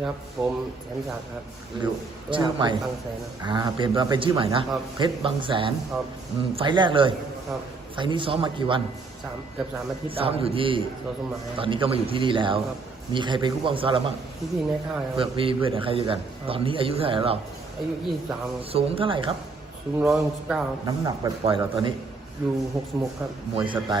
สดีครับ ผมแสนศักดิ์ครับอยู่ชื่อใหม่บางแสนครับ อ่าเปลี่ยนมาเป็นชื่อใหม่นะครับ เพชรบางแสนครับอืมไฟล์แรกเลย ครับไฟล์นี้ซ้อมมากี่วันสามเกือบสามอาทิตย์ซ้อมอยู่ที่โรสมัย ตอนนี้ก็มาอยู่ที่นี่แล้ว ครับ มีใครเป็นคู่ป้องซ้อมเราบ้างพี่พี่ๆในค่ายคเพื่อรับพี่เพื่อนใครด้วยกันตอนนี้อายุเท่าไหร่แล้วเราอายุยี่สิบสามสูงเท่าไหร่ครับ สูงร้อยหกสิบเก้าน้ำหนักปล่อยๆเราตอนนี้ อยู่หกสมุกครับ มวยสไตล์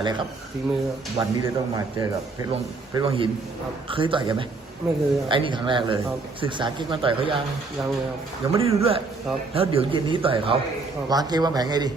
อะไรครับ ฝีมือครับ วันนี้เลยต้องมาเจอกับเพชรวงเพชรวังหิน ครับ เคยต่อยกันไหมไม่เคยคไอ้รับ นี่ครั้งแรกเลย ครับ ศึกษาเก่งมาต่อยเขายังยังเลยครับ ยังไม่ได้ดูด้วย ครับ แล้วเดี๋ยวเย็นนี้ต่อยเขาครับ วางเกมวางแผนไงดี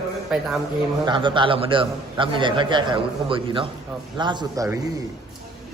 ก็ไปตามเกมครับตามสไตล์เราเหมือนเดิม แล้วมีอะไรก็แก้ไขอาวุ้นเขาเบอร์ทีเนาะ ครับล่าสุดต่อยไว้ที่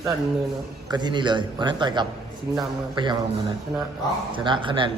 ด้านเนินครับก็ที่นี่เลย วันนั้นต่อยกับสิงห์ดำครับไปยังไงวันนั้นชนะชนะคะแนน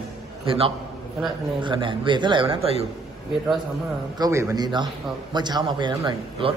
หรือน็อกชนะคะแนนคะแนนเวทเท่าไหร่วันนั้นต่อยอยู่ เวทร้อยสามห้าก็เวทวันนี้เนาะครับเมื่อเช้ามาเป็นน้ำหนักลด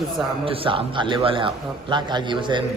จุดสาม จุดสามผ่านเรียบร้อยแล้วครับ ร่างกายกี่เปอร์เซ็นต์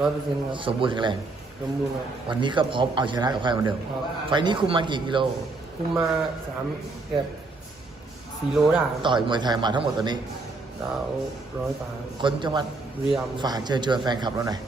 ร้อยเปอร์เซ็นต์ครับสมบูรณ์แข็งแรงสมบูรณ์ครับวันนี้ก็พร้อมเอาชนะกับใครเหมือนเดิมครับไฟล์นี้คุมมากี่กิโล คุมมาสามเกือบสี่โลได้ครับต่อยมวยไทยมาทั้งหมดตอนนี้ ดาวร้อยปาคนจังหวัดเรียมฝากเชิญชวนแฟนคลับเราหน่อย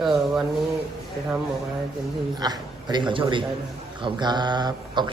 ก็วันนี้จะทำออกมาให้เต็มที่ที่สุดอะวันนี้ขอโชคดีใจนะขอบคุณครับโอเค